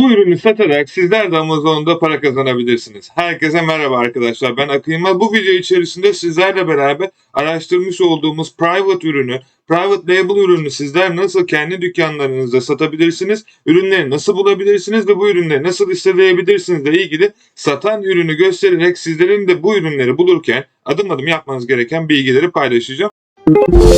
Bu ürünü satarak sizler de Amazon'da para kazanabilirsiniz. Herkese merhaba arkadaşlar. Ben Akın. Bu video içerisinde sizlerle beraber araştırmış olduğumuz private ürünü, private label ürünü sizler nasıl kendi dükkanlarınızda satabilirsiniz, ürünleri nasıl bulabilirsiniz ve bu ürünleri nasıl listeleyebilirsiniz ile ilgili satan ürünü göstererek sizlerin de bu ürünleri bulurken adım adım yapmanız gereken bilgileri paylaşacağım.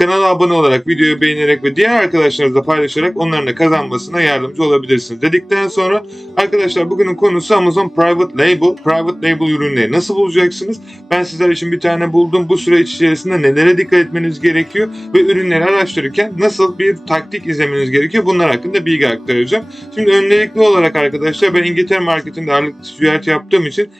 Kanala abone olarak, videoyu beğenerek ve diğer arkadaşlarınızla paylaşarak onların da kazanmasına yardımcı olabilirsiniz. Dedikten sonra arkadaşlar bugünün konusu Amazon Private Label. Private Label ürünleri nasıl bulacaksınız? Ben sizler için bir tane buldum. Bu süreç içerisinde nelere dikkat etmeniz gerekiyor ve ürünleri araştırırken nasıl bir taktik izlemeniz gerekiyor? Bunlar hakkında bilgi aktaracağım. Şimdi öncelikli olarak arkadaşlar ben İngiltere marketinde ağırlıklı ticaret yaptığım için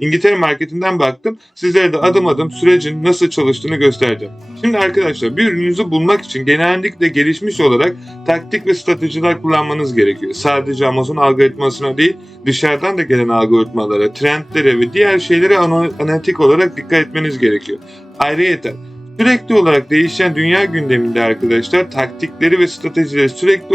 İngiltere marketinden baktım. Sizlere de adım adım sürecin nasıl çalıştığını göstereceğim. Şimdi arkadaşlar bir ürününüzü bulmak için genellikle gelişmiş olarak taktik ve stratejiler kullanmanız gerekiyor. Sadece Amazon algoritmasına değil dışarıdan da gelen algoritmalara, trendlere ve diğer şeylere ana- analitik olarak dikkat etmeniz gerekiyor. Ayrıca Sürekli olarak değişen dünya gündeminde arkadaşlar taktikleri ve stratejileri sürekli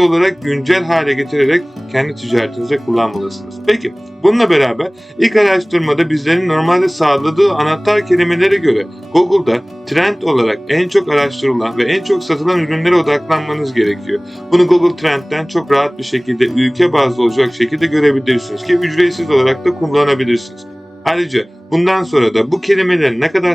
olarak güncel hale getirerek kendi ticaretinize kullanmalısınız. Peki bununla beraber ilk araştırmada bizlerin normalde sağladığı anahtar kelimelere göre Google'da trend olarak en çok araştırılan ve en çok satılan ürünlere odaklanmanız gerekiyor. Bunu Google Trend'den çok rahat bir şekilde ülke bazlı olacak şekilde görebilirsiniz ki ücretsiz olarak da kullanabilirsiniz. Ayrıca bundan sonra da bu kelimelerin ne kadar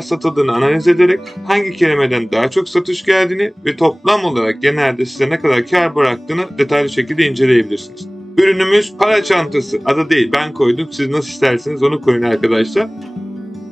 satıldığını analiz ederek hangi kelimeden daha çok satış geldiğini ve toplam olarak genelde size ne kadar kar bıraktığını detaylı şekilde inceleyebilirsiniz. Ürünümüz para çantası. Adı değil ben koydum. Siz nasıl isterseniz onu koyun arkadaşlar.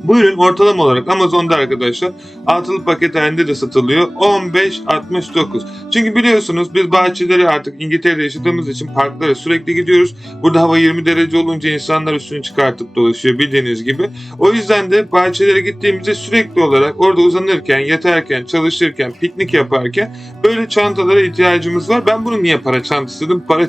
Bu ürün ortalama olarak Amazon'da arkadaşlar altılı paket halinde de satılıyor. 15.69. Çünkü biliyorsunuz biz bahçeleri artık İngiltere'de yaşadığımız için parklara sürekli gidiyoruz. Burada hava 20 derece olunca insanlar üstünü çıkartıp dolaşıyor bildiğiniz gibi. O yüzden de bahçelere gittiğimizde sürekli olarak orada uzanırken, yatarken, çalışırken, piknik yaparken böyle çantalara ihtiyacımız var. Ben bunu niye para çantası? Para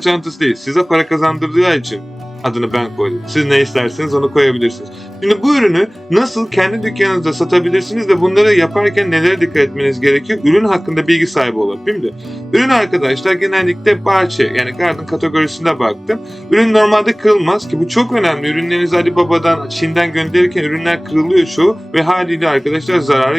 çantası değil. Size para kazandırdığı için adını ben koydum. Siz ne isterseniz onu koyabilirsiniz. Şimdi bu ürünü nasıl kendi dükkanınızda satabilirsiniz ve bunları yaparken nelere dikkat etmeniz gerekiyor? Ürün hakkında bilgi sahibi olun. Şimdi ürün arkadaşlar genellikle bahçe yani garden kategorisinde baktım. Ürün normalde kırılmaz ki bu çok önemli. Ürünlerinizi Alibaba'dan, Çin'den gönderirken ürünler kırılıyor çoğu ve haliyle arkadaşlar zarara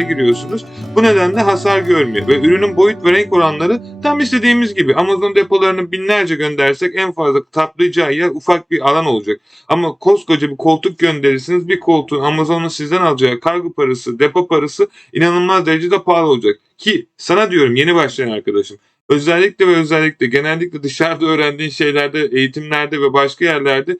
giriyorsunuz. Bu nedenle hasar görmüyor ve ürünün boyut ve renk oranları tam istediğimiz gibi. Amazon depolarını binlerce göndersek en fazla taplayacağı yer ufak bir alan olacak. Ama koskoca bir koltuk gönderirsiniz bir koltuğun Amazon'un sizden alacağı kargo parası, depo parası inanılmaz derecede pahalı olacak. Ki sana diyorum yeni başlayan arkadaşım. Özellikle ve özellikle genellikle dışarıda öğrendiğin şeylerde, eğitimlerde ve başka yerlerde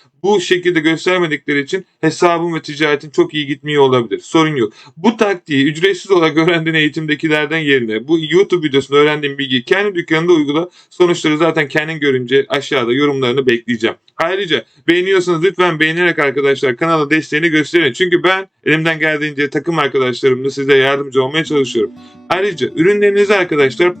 bu şekilde göstermedikleri için hesabın ve ticaretin çok iyi gitmiyor olabilir. Sorun yok. Bu taktiği ücretsiz olarak öğrendiğin eğitimdekilerden yerine bu YouTube videosunda öğrendiğin bilgiyi kendi dükkanında uygula. Sonuçları zaten kendin görünce aşağıda yorumlarını bekleyeceğim. Ayrıca beğeniyorsanız lütfen beğenerek arkadaşlar kanala desteğini gösterin. Çünkü ben elimden geldiğince takım arkadaşlarımla size yardımcı olmaya çalışıyorum. Ayrıca ürünlerinizi arkadaşlar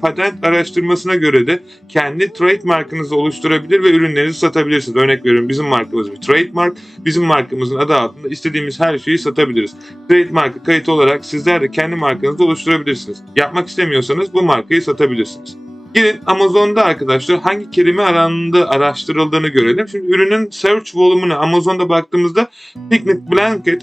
patent araştırmasına göre de kendi trademarkınızı oluşturabilir ve ürünlerinizi satabilirsiniz. Örnek veriyorum bizim markamız bir trademark. Bizim markamızın adı altında istediğimiz her şeyi satabiliriz. Trademarkı kayıt olarak sizler de kendi markanızı oluşturabilirsiniz. Yapmak istemiyorsanız bu markayı satabilirsiniz. Gelin Amazon'da arkadaşlar hangi kelime aranında araştırıldığını görelim. Şimdi ürünün search volume'una Amazon'da baktığımızda Picnic Blanket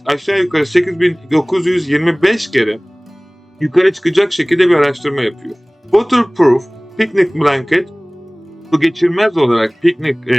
aşağı yukarı 8925 kere yukarı çıkacak şekilde bir araştırma yapıyor. Waterproof Picnic Blanket bu geçirmez olarak piknik e,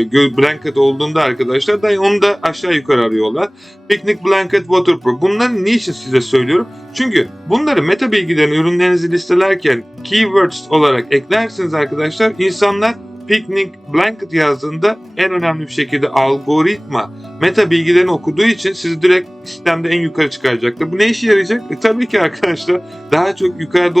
blanket olduğunda arkadaşlar da onu da aşağı yukarı arıyorlar. Picnic blanket waterproof. Bunları niçin size söylüyorum? Çünkü bunları meta bilgilerini ürünlerinizi listelerken keywords olarak eklersiniz arkadaşlar. İnsanlar picnic blanket yazdığında en önemli bir şekilde algoritma meta bilgilerini okuduğu için sizi direkt sistemde en yukarı çıkaracaktır. Bu ne işe yarayacak? E, tabii ki arkadaşlar daha çok yukarıda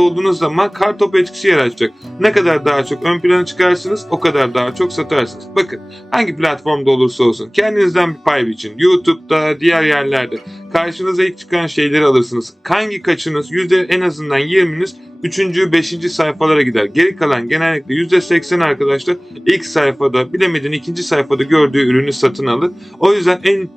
olduğunuz zaman kar topu etkisi yaratacak. Ne kadar daha çok ön plana çıkarsınız o kadar daha çok satarsınız. Bakın hangi platformda olursa olsun kendinizden bir pay biçin. YouTube'da diğer yerlerde karşınıza ilk çıkan şeyleri alırsınız. Hangi kaçınız yüzde en azından 20'niz 3. 5. sayfalara gider. Geri kalan genellikle %80 arkadaşlar ilk sayfada bilemedin ikinci sayfada gördüğü ürünü satın alır. O yüzden en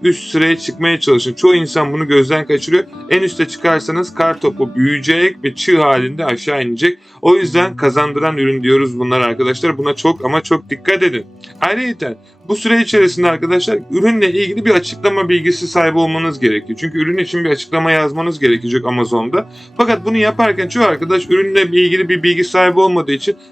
üst sıraya çıkmaya çalışın. Çoğu insan bunu gözden kaçırıyor. En üste çıkarsanız kar topu büyüyecek ve çığ halinde aşağı inecek. O yüzden kazandıran ürün diyoruz bunlar arkadaşlar. Buna çok ama çok dikkat edin. Ayrıca bu süre içerisinde arkadaşlar ürünle ilgili bir açıklama bilgisi sahibi olmanız gerekiyor. Çünkü ürün için bir açıklama yazmanız gerekecek Amazon'da. Fakat bunu yaparken çoğu arkadaş ürünle ilgili bir bilgi sahibi olmadığı için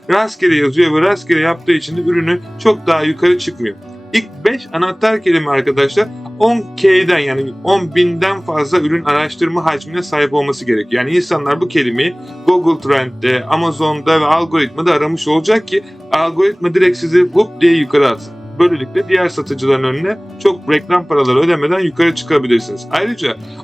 rastgele yazıyor ve rastgele yaptığı için de ürünü çok daha yukarı çıkmıyor. İlk 5 anahtar kelime arkadaşlar 10K'den yani 10 binden fazla ürün araştırma hacmine sahip olması gerekiyor. Yani insanlar bu kelimeyi Google Trend'de, Amazon'da ve algoritmada aramış olacak ki algoritma direkt sizi hop diye yukarı atsın. Böylelikle diğer satıcıların önüne çok reklam paraları ödemeden yukarı çıkabilirsiniz. Ayrıca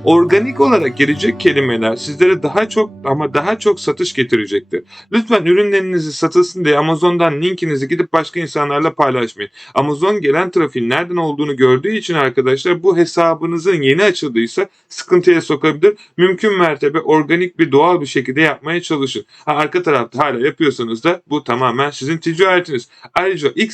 organik olarak gelecek kelimeler sizlere daha çok ama daha çok satış getirecektir. Lütfen ürünlerinizi satılsın diye Amazon'dan linkinizi gidip başka insanlarla paylaşmayın. Amazon gelen trafiğin nereden olduğunu gördüğü için arkadaşlar bu hesabınızın yeni açıldıysa sıkıntıya sokabilir. Mümkün mertebe organik bir doğal bir şekilde yapmaya çalışın. Ha, arka tarafta hala yapıyorsanız da bu tamamen sizin ticaretiniz. Ayrıca ilk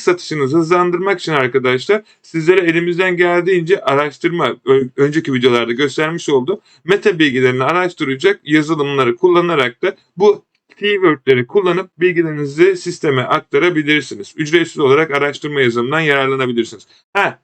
satışınızı hızlandırmak için arkadaşlar sizlere elimizden geldiğince araştırma önceki videolarda göstermiş olduğum meta bilgilerini araştıracak yazılımları kullanarak da bu keywordleri kullanıp bilgilerinizi sisteme aktarabilirsiniz. Ücretsiz olarak araştırma yazılımından yararlanabilirsiniz. Ha,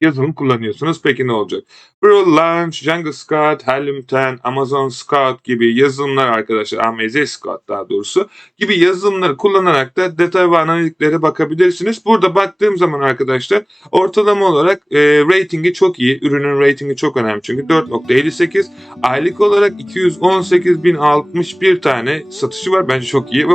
yazılım kullanıyorsunuz. Peki ne olacak? Brawl Launch, Jungle Scout, Helium 10, Amazon Scout gibi yazılımlar arkadaşlar, AMZ Scout daha doğrusu gibi yazılımları kullanarak da detay ve analitiklere bakabilirsiniz. Burada baktığım zaman arkadaşlar ortalama olarak e, ratingi çok iyi. Ürünün ratingi çok önemli çünkü 4.58. Aylık olarak 218.061 tane satışı var. Bence çok iyi ve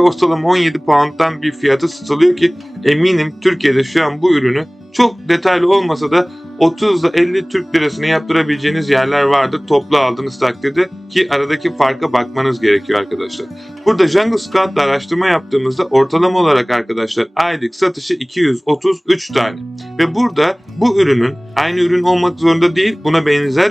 ortalama 17 pound'dan bir fiyata satılıyor ki eminim Türkiye'de şu an bu ürünü çok detaylı olmasa da 30 ile 50 Türk lirasını yaptırabileceğiniz yerler vardır toplu aldığınız takdirde ki aradaki farka bakmanız gerekiyor arkadaşlar. Burada Jungle Scout'la araştırma yaptığımızda ortalama olarak arkadaşlar aylık satışı 233 tane. Ve burada bu ürünün aynı ürün olmak zorunda değil buna benzer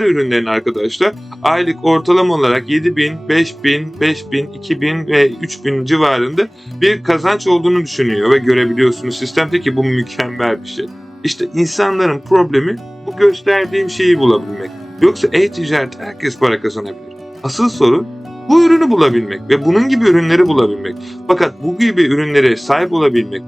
ürünlerin arkadaşlar aylık ortalama olarak 7000, 5000, 5000, 2000 ve 3000 civarında bir kazanç olduğunu düşünüyor ve görebiliyorsunuz sistemde ki bu mükemmel bir şey. İşte insanların problemi bu gösterdiğim şeyi bulabilmek. Yoksa e-ticaret herkes para kazanabilir. Asıl sorun bu ürünü bulabilmek ve bunun gibi ürünleri bulabilmek. Fakat bu gibi ürünlere sahip olabilmek,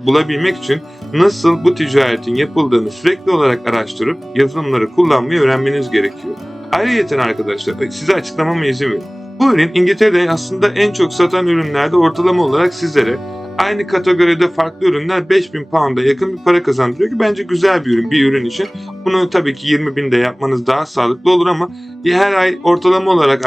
bulabilmek için nasıl bu ticaretin yapıldığını sürekli olarak araştırıp yazılımları kullanmayı öğrenmeniz gerekiyor. Ayrıca arkadaşlar size açıklamama izin verin. Bu ürün İngiltere'de aslında en çok satan ürünlerde ortalama olarak sizlere aynı kategoride farklı ürünler 5000 pound'a yakın bir para kazandırıyor ki bence güzel bir ürün bir ürün için. Bunu tabii ki 20 binde yapmanız daha sağlıklı olur ama her ay ortalama olarak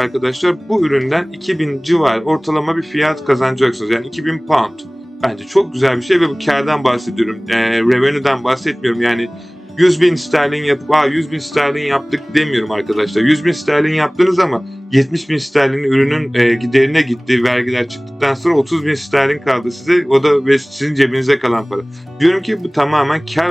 arkadaşlar bu üründen 2000 civarı ortalama bir fiyat kazanacaksınız. Yani 2000 pound. Bence çok güzel bir şey ve bu kardan bahsediyorum. E, revenue'den bahsetmiyorum. Yani 100 bin sterlin yapıp Aa, 100 bin sterlin yaptık demiyorum arkadaşlar. 100 bin sterlin yaptınız ama 70 bin sterlin ürünün e, giderine gitti. Vergiler çıktıktan sonra 30 bin sterlin kaldı size. O da sizin cebinize kalan para. Diyorum ki bu tamamen kar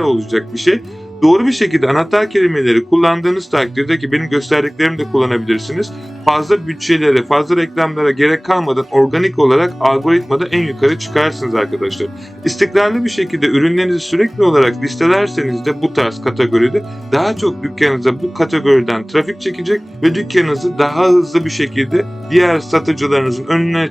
olacak bir şey. Doğru bir şekilde anahtar kelimeleri kullandığınız takdirde ki benim gösterdiklerimi de kullanabilirsiniz. Fazla bütçelere, fazla reklamlara gerek kalmadan organik olarak algoritmada en yukarı çıkarsınız arkadaşlar. İstikrarlı bir şekilde ürünlerinizi sürekli olarak listelerseniz de bu tarz kategoride daha çok dükkanınıza bu kategoriden trafik çekecek ve dükkanınızı daha hızlı bir şekilde diğer satıcılarınızın önüne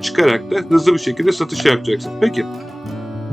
çıkarak da hızlı bir şekilde satış yapacaksınız. Peki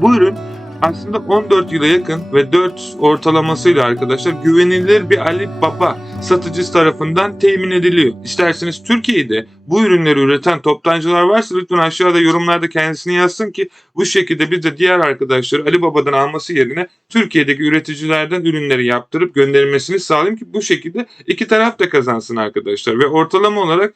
bu ürün aslında 14 yıla yakın ve 4 ortalamasıyla arkadaşlar güvenilir bir Ali Baba satıcısı tarafından temin ediliyor. İsterseniz Türkiye'de bu ürünleri üreten toptancılar varsa lütfen aşağıda yorumlarda kendisini yazsın ki bu şekilde biz de diğer arkadaşları Ali Baba'dan alması yerine Türkiye'deki üreticilerden ürünleri yaptırıp gönderilmesini sağlayayım ki bu şekilde iki taraf da kazansın arkadaşlar. Ve ortalama olarak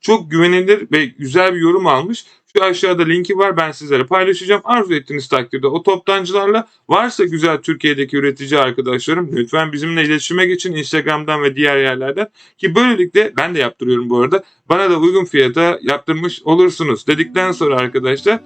çok güvenilir ve güzel bir yorum almış. Aşağıda linki var ben sizlere paylaşacağım. Arzu ettiğiniz takdirde o toptancılarla varsa güzel Türkiye'deki üretici arkadaşlarım lütfen bizimle iletişime geçin Instagram'dan ve diğer yerlerden. Ki böylelikle ben de yaptırıyorum bu arada. Bana da uygun fiyata yaptırmış olursunuz dedikten sonra arkadaşlar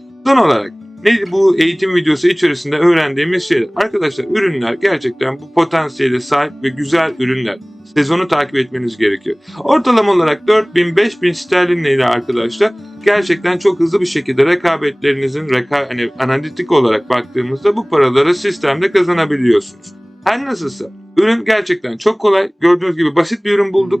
son olarak Neydi bu eğitim videosu içerisinde öğrendiğimiz şeyler? Arkadaşlar ürünler gerçekten bu potansiyele sahip ve güzel ürünler. Sezonu takip etmeniz gerekiyor. Ortalama olarak 4000-5000 sterlinle ile arkadaşlar gerçekten çok hızlı bir şekilde rekabetlerinizin reka hani analitik olarak baktığımızda bu paraları sistemde kazanabiliyorsunuz. Her nasılsa Ürün gerçekten çok kolay. Gördüğünüz gibi basit bir ürün bulduk.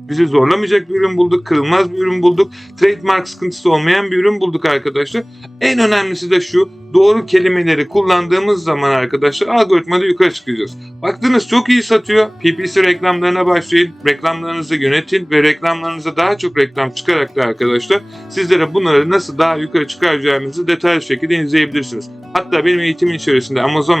Bizi zorlamayacak bir ürün bulduk. Kırılmaz bir ürün bulduk. Trademark sıkıntısı olmayan bir ürün bulduk arkadaşlar. En önemlisi de şu. Doğru kelimeleri kullandığımız zaman arkadaşlar algoritmada yukarı çıkacağız. Baktınız çok iyi satıyor. PPC reklamlarına başlayın. Reklamlarınızı yönetin ve reklamlarınıza daha çok reklam çıkarak da arkadaşlar sizlere bunları nasıl daha yukarı çıkaracağınızı detaylı şekilde izleyebilirsiniz. Hatta benim eğitimin içerisinde Amazon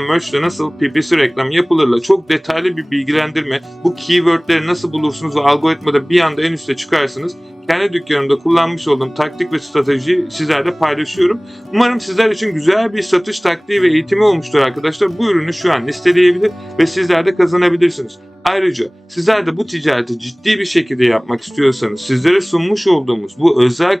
Merch'te nasıl PPC reklam yapılırla çok detaylı bir bilgilendirme, bu keywordleri nasıl bulursunuz ve algoritmada bir anda en üste çıkarsınız. Kendi dükkanımda kullanmış olduğum taktik ve stratejiyi sizlerle paylaşıyorum. Umarım sizler için güzel bir satış taktiği ve eğitimi olmuştur arkadaşlar. Bu ürünü şu an listeleyebilir ve sizler de kazanabilirsiniz. Ayrıca sizler de bu ticareti ciddi bir şekilde yapmak istiyorsanız sizlere sunmuş olduğumuz bu özel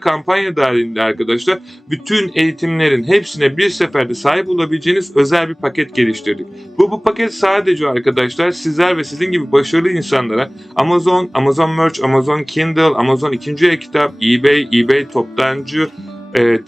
kampanya dahilinde arkadaşlar bütün eğitimlerin hepsine bir seferde sahip olabileceğiniz özel bir paket geliştirdik. Bu bu paket sadece arkadaşlar sizler ve sizin gibi başarılı insanlara Amazon, Amazon Merch, Amazon Kindle, Amazon ikinci el kitap, eBay, eBay toptancı, Evet,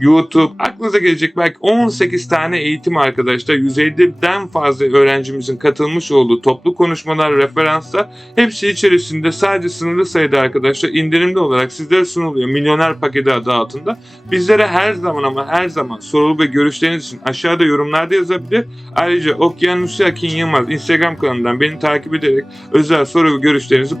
YouTube, aklınıza gelecek belki 18 tane eğitim arkadaşlar, 150'den fazla öğrencimizin katılmış olduğu toplu konuşmalar, referanslar hepsi içerisinde sadece sınırlı sayıda arkadaşlar indirimli olarak sizlere sunuluyor. Milyoner paketi adı altında. Bizlere her zaman ama her zaman soru ve görüşleriniz için aşağıda yorumlarda yazabilir. Ayrıca Okyanusya Akin Yılmaz Instagram kanalından beni takip ederek özel soru ve görüşlerinizi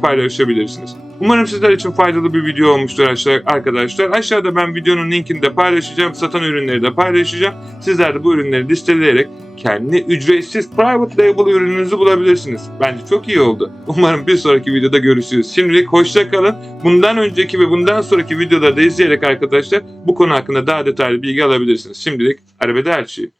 paylaşabilirsiniz. Umarım sizler için faydalı bir video olmuştur arkadaşlar. Aşağıda ben videonun linkini de paylaşacağım. Satan ürünleri de paylaşacağım. Sizler de bu ürünleri listeleyerek kendi ücretsiz private label ürününüzü bulabilirsiniz. Bence çok iyi oldu. Umarım bir sonraki videoda görüşürüz. Şimdilik hoşça kalın. Bundan önceki ve bundan sonraki videoları da izleyerek arkadaşlar bu konu hakkında daha detaylı bilgi alabilirsiniz. Şimdilik arrivederci.